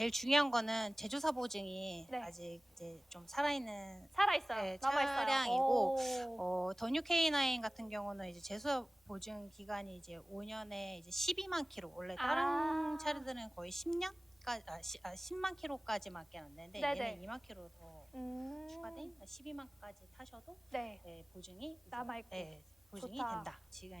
제일 중요한 거는 제조사 보증이 네. 아직 이제 좀 살아있는 살아 있어요. 네, 남아 있어요. 차량이고, 오. 어, 더 뉴 K9 같은 경우는 이제 제조사 보증 기간이 이제 5년에 이제 12만 킬로. 원래 다른 아. 차량들은 거의 10년 까지 아, 시, 아 10만 킬로까지밖에 안 되는데 네네. 얘는 2만 킬로 더 음. 추가된 12만까지 타셔도 네. 네, 보증이 이제, 남아 있고. 네, 보증이 좋다. 된다. 지금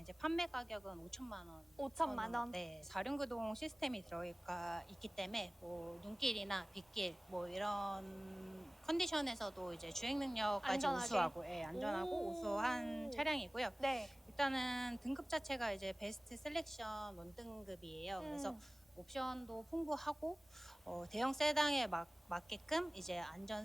이제 판매 가격은 5천만 원. 5천만 원. 네, 사륜구동 시스템이 들어가 있기 때문에 뭐 눈길이나 빗길 뭐 이런 컨디션에서도 이제 주행 능력까지 안전하게. 우수하고 예, 안전하고 오. 우수한 차량이고요. 네. 일단은 등급 자체가 이제 베스트 셀렉션 원등급이에요. 그래서 음. 옵션도 풍부하고 어, 대형 세단에 맞, 맞게끔 이제 안전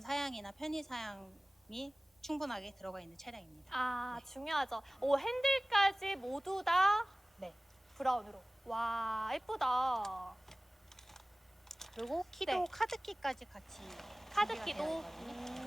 사양이나 편의 사양이 충분하게 들어가 있는 차량입니다. 아, 네. 중요하죠. 오, 핸들까지 모두 다 네. 브라운으로. 와, 예쁘다. 그리고 키도 네. 카드키까지 같이 카드 준비가 키도. 되어 있거든요. 음.